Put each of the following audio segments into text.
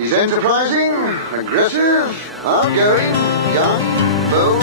He's enterprising, aggressive, outgoing, young, bold,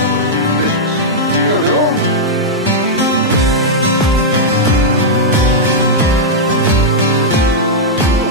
know,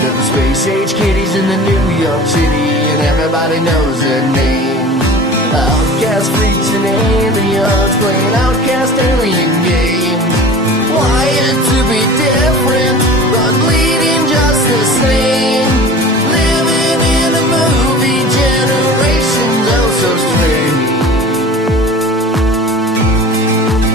The space age kitties in the New York City, and everybody knows their names. Outcast freaks and aliens playing outcast alien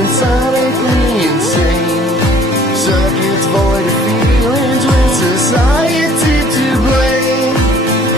insanely insane. Circuits void of feelings with society to blame.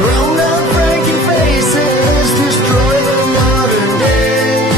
Grown up franken faces destroy the modern day.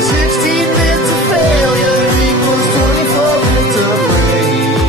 16 bits of failure equals 24 bits of blame.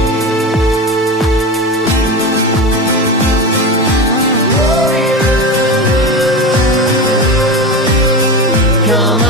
Warrior, come